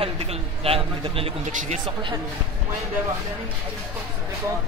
بحال ديك العام اللي درنا لكم داكشي ديال سوق الحل المهم دابا حنا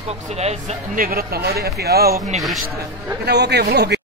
الكوكتيل عز النيغرو طلعوا ليها فيها هو النيغرو شتا. هكذا هو كيفلوغي